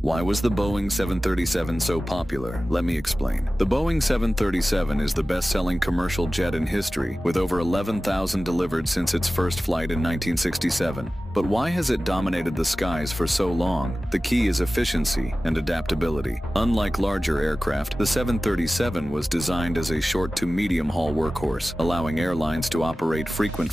Why was the Boeing 737 so popular? Let me explain. The Boeing 737 is the best-selling commercial jet in history, with over 11,000 delivered since its first flight in 1967. But why has it dominated the skies for so long? The key is efficiency and adaptability. Unlike larger aircraft, the 737 was designed as a short to medium-haul workhorse, allowing airlines to operate frequent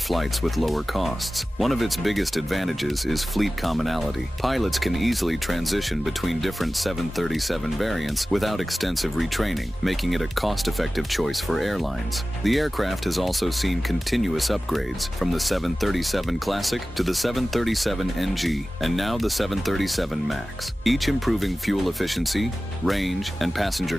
flights with lower costs. One of its biggest advantages is fleet commonality. Pilots can easily transition between different 737 variants without extensive retraining, making it a cost-effective choice for airlines. The aircraft has also seen continuous upgrades, from the 737 Classic to the 737 NG, and now the 737 MAX, each improving fuel efficiency, range, and passenger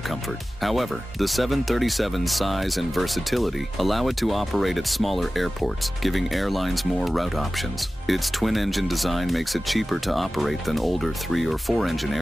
comfort. However, the 737's size and versatility allow it to operate at smaller airports, giving airlines more route options. Its twin-engine design makes it cheaper to operate than older three- or four-engine